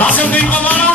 Acendei uma maravilha.